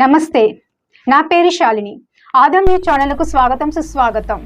నమస్తే. నా పేరు శాలిని. ఆదం న్యూస్ ఛానల్కు స్వాగతం సుస్వాగతం.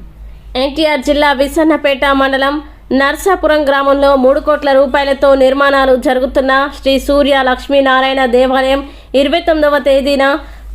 ఎన్టీఆర్ జిల్లా విసన్నపేట మండలం నర్సాపురం గ్రామంలో మూడు కోట్ల రూపాయలతో నిర్మాణాలు జరుగుతున్న శ్రీ సూర్య లక్ష్మీనారాయణ దేవాలయం ఇరవై తొమ్మిదవ తేదీన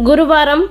గురువారం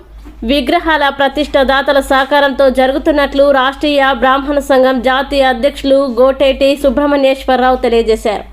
విగ్రహాల ప్రతిష్ట దాతల సహకారంతో జరుగుతున్నట్లు రాష్ట్రీయ బ్రాహ్మణ సంఘం జాతీయ అధ్యక్షులు గోటేటి సుబ్రహ్మణ్యేశ్వరరావు తెలియజేశారు.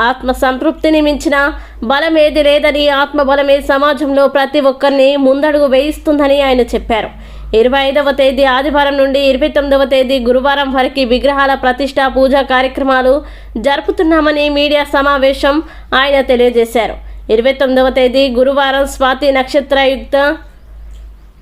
ఆత్మ సంతృప్తిని మించిన బలమేది లేదని ఆత్మబలమే సమాజంలో ప్రతి ఒక్కరిని ముందడుగు వేయిస్తుందని ఆయన చెప్పారు. ఇరవై ఐదవ తేదీ ఆదివారం నుండి ఇరవై తొమ్మిదవ తేదీ గురువారం వరకు విగ్రహాల ప్రతిష్ట పూజా కార్యక్రమాలు జరుపుతున్నామని మీడియా సమావేశం ఆయన తెలియజేశారు. ఇరవై తొమ్మిదవ తేదీ గురువారం స్వాతి నక్షత్రయుక్త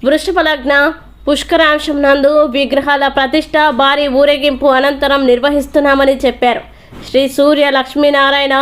వృషభ లగ్న పుష్కరాంశం నందు విగ్రహాల ప్రతిష్ట భారీ ఊరేగింపు అనంతరం నిర్వహిస్తున్నామని చెప్పారు. శ్రీ సూర్య లక్ష్మీనారాయణ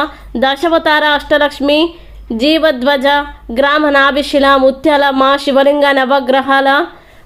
దశవతార అష్టలక్ష్మి జీవధ్వజ గ్రామ నాభిశిల ముత్యాల మా శివలింగ నవగ్రహాల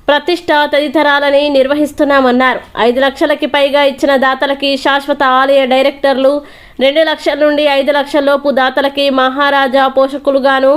ప్రతిష్ట తదితరాలని నిర్వహిస్తున్నామన్నారు. ఐదు లక్షలకి పైగా ఇచ్చిన దాతలకి శాశ్వత ఆలయ డైరెక్టర్లు రెండు లక్షల నుండి ఐదు లక్షల లోపు దాతలకి మహారాజా పోషకులుగాను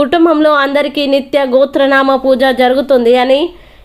కుటుంబంలో అందరికీ నిత్య గోత్రనామ పూజ జరుగుతుంది అని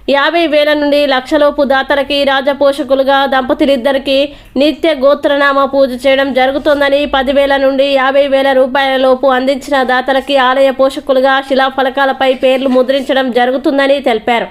యాభై వేల నుండి లక్షలోపు దాతలకి రాజపోషకులుగా దంపతులిద్దరికి నిత్య గోత్రనామ పూజ చేయడం జరుగుతుందని పదివేల నుండి యాభై వేల రూపాయల లోపు అందించిన దాతలకి ఆలయ పోషకులుగా శిలాఫలకాలపై పేర్లు ముద్రించడం జరుగుతుందని తెలిపారు.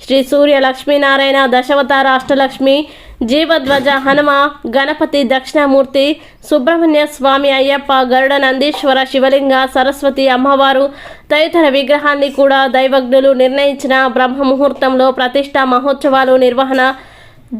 శ్రీ సూర్య లక్ష్మీనారాయణ దశవతార అష్టలక్ష్మి జీవధ్వజ హనుమ గణపతి దక్షిణామూర్తి సుబ్రహ్మణ్య స్వామి అయ్యప్ప గరుడ నందీశ్వర శివలింగ సరస్వతి అమ్మవారు తదితర విగ్రహాన్ని కూడా దైవజ్ఞులు నిర్ణయించిన బ్రహ్మ ముహూర్తంలో ప్రతిష్ట మహోత్సవాలు నిర్వహణ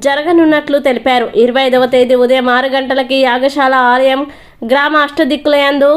జరగనున్నట్లు తెలిపారు. ఇరవై ఐదవ తేదీ ఉదయం ఆరు గంటలకి యాగశాల ఆలయం గ్రామ అష్టదిక్కులయందు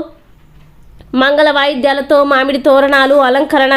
మంగళ వాయిద్యాలతో మామిడి తోరణాలు అలంకరణ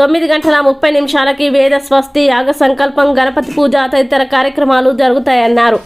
తొమ్మిది గంటల ముప్పై నిమిషాలకి వేద స్వస్తి యాగ సంకల్పం గణపతి పూజ తదితర కార్యక్రమాలు జరుగుతాయన్నారు.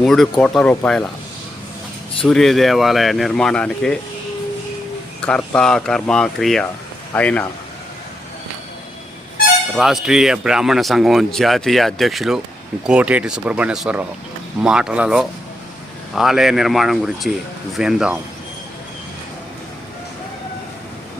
మూడు కోట్ల రూపాయల సూర్య దేవాలయ నిర్మాణానికి కర్త కర్మ క్రియ అయిన రాష్ట్రీయ బ్రాహ్మణ సంఘం జాతీయ అధ్యక్షులు కోటేటి సుబ్రహ్మణ్యేశ్వరరావు మాటలలో ఆలయ నిర్మాణం గురించి విందాం.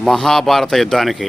మహాభారత యుద్ధానికి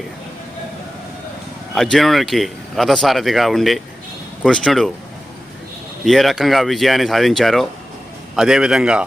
అర్జునుడికి రథసారథిగా ఉండి కృష్ణుడు ఏ రకంగా విజయాన్ని సాధించారో అదేవిధంగా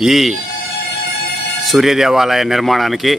ఈ సూర్యదేవాలయ నిర్మాణానికి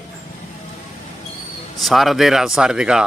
సారథి రథసారథిగా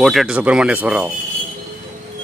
గోటెట్టు సుబ్రహ్మణ్యేశ్వరరావు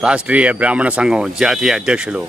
రాష్ట్రీయ బ్రాహ్మణ సంఘం జాతీయ అధ్యక్షులు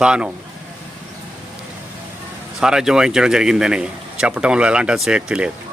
తాను సారథ్యం వహించడం జరిగిందని చెప్పటంలో ఎలాంటి అతిశయోక్తి లేదు.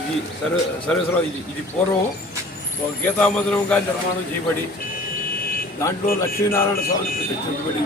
ఇది సర్వ సర్వేశ్వరరావు ఇది ఇది పూర్వం ఒక గీతామందిరంగా నిర్మాణం చేయబడి దాంట్లో లక్ష్మీనారాయణ స్వామిని ప్రతిష్ఠించబడి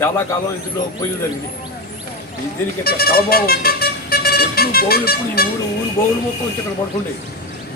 చాలా కాలం ఇందులో పూజలు జరిగింది. దీనికి ఇక్కడ స్థలభావం ఉంది. ఎప్పుడు బౌలు ఎప్పుడు ఈ ఊరు ఊరు బౌలు మొత్తం వచ్చి ఇక్కడ పడుకుండే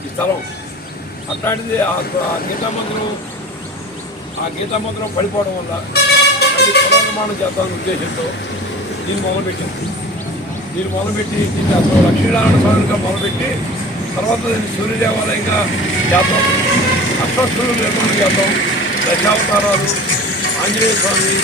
ఈ స్థలం. అట్లాంటిది ఆ గీతామందిరం ఆ గీతామందిరం పడిపోవడం వల్ల మళ్ళీ పునర్నిర్మాణం చేద్దామని ఉద్దేశంతో దీన్ని మొదలుపెట్టింది. దీన్ని మొదలుపెట్టి దీన్ని అసలు లక్ష్మీనారాయణ స్వామిగా మొదలుపెట్టి తర్వాత దీన్ని సూర్య దేవాలయంగా చేద్దాం. అష్టసూర్యులు నిర్మాణం చేద్దాం. దశావతారాలు ఆంజనేయ స్వామి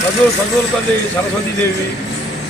చదువు చదువుల తల్లి సరస్వతీదేవి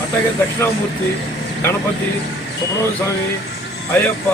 అట్లాగే దక్షిణామూర్తి గణపతి సుబ్రహ్మణ్య స్వామి అయ్యప్ప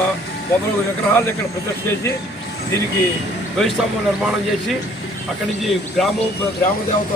మొదలగు విగ్రహాలు ఇక్కడ ప్రతిష్ఠ చేసి దీనికి ద్వైస్తంభం నిర్మాణం చేసి అక్కడి నుంచి గ్రామ గ్రామ దేవత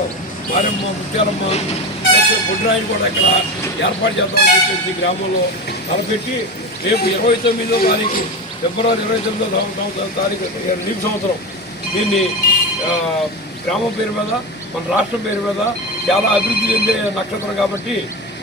మారమ్మ ముత్యాలమ్మ చేసే బుడ్రాయిని కూడా ఇక్కడ ఏర్పాటు చేద్దామని చెప్పేసి గ్రామంలో తలపెట్టి రేపు ఇరవై తొమ్మిదో తారీఖు ఫిబ్రవరి ఇరవై తొమ్మిదో సంవత్సరం తారీఖు నీటి సంవత్సరం దీన్ని గ్రామం పేరు మీద మన రాష్ట్రం పేరు మీద చాలా అభివృద్ధి చెందే నక్షత్రం కాబట్టి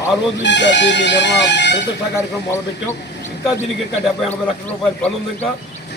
ఆ రోజు ఇంకా దీన్ని నిర్మాణ ప్రతిష్ట కార్యక్రమం మొదలుపెట్టాం. ఇంకా దీనికి ఇంకా డెబ్బై ఎనభై లక్షల రూపాయల పని ఉంది ఇంకా.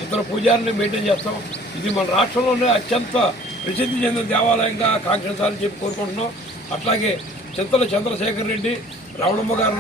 ఇతర పూజారిని మెయింటైన్ చేస్తాం. ఇది మన రాష్ట్రంలోనే అత్యంత ప్రసిద్ధి చెందిన దేవాలయంగా కాంక్షించాలని చెప్పి కోరుకుంటున్నాం. అట్లాగే చింతల చంద్రశేఖర్ రెడ్డి రమణమ్మ గారి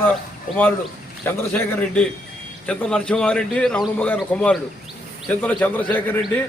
కుమారుడు. చంద్రశేఖర్ రెడ్డి చింతల నరసింహారెడ్డి రమణమ్మ గారి కుమారుడు. చింతల చంద్రశేఖర్ రెడ్డి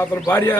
అతని భార్య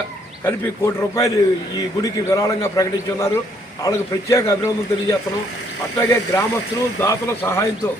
కలిపి కోటి రూపాయలు ఈ గుడికి విరాళంగా ప్రకటించున్నారు. వాళ్ళకి ప్రత్యేక అభినందనలు తెలియజేస్తున్నాం. అట్లాగే గ్రామస్తులు దాతల సహాయంతో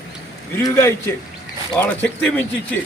విరివిగా ఇచ్చి వాళ్ళ శక్తి మించి ఇచ్చి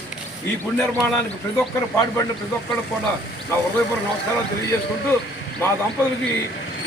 ఈ గుడి నిర్మాణానికి ప్రతి ఒక్కరు పాటుపడిన ప్రతి ఒక్కరు కూడా నా హృదయపూర్వక నమస్కారాలు తెలియజేసుకుంటూ మా దంపతులకి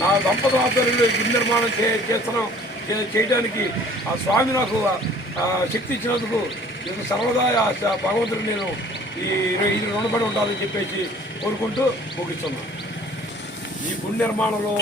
నా దంపత ఆధ్వర్యంలో గుడి నిర్మాణం చే చేస్తున్నాం చే- చేయడానికి ఆ స్వామి నాకు శక్తి ఇచ్చినందుకు నేను సర్వదా భగవంతుడు నేను ఈ ఇది రుణపడి ఉండాలని చెప్పేసి కోరుకుంటూ ముగిస్తున్నాను ఈ గుడి నిర్మాణంలో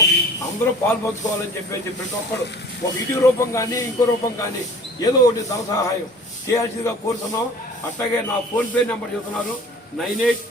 అందరూ పాల్పంచుకోవాలని చెప్పేసి ప్రతి ఒక్కరు ఒక ఇటు రూపం కానీ ఇంకో రూపం కానీ ఏదో ఒకటి ధన సహాయం చేయాల్సిందిగా కోరుతున్నాం. అట్లాగే నా ఫోన్పే నెంబర్ చెబుతున్నారు nine eight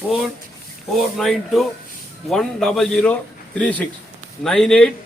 four four nine two one double zero three six. Nine eight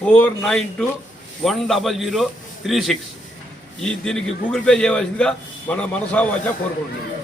four nine two one double zero three six. ఈ దీనికి గూగుల్ పే చేయవలసిందిగా మన మనసా వాచ కోరుకుంటున్నాం.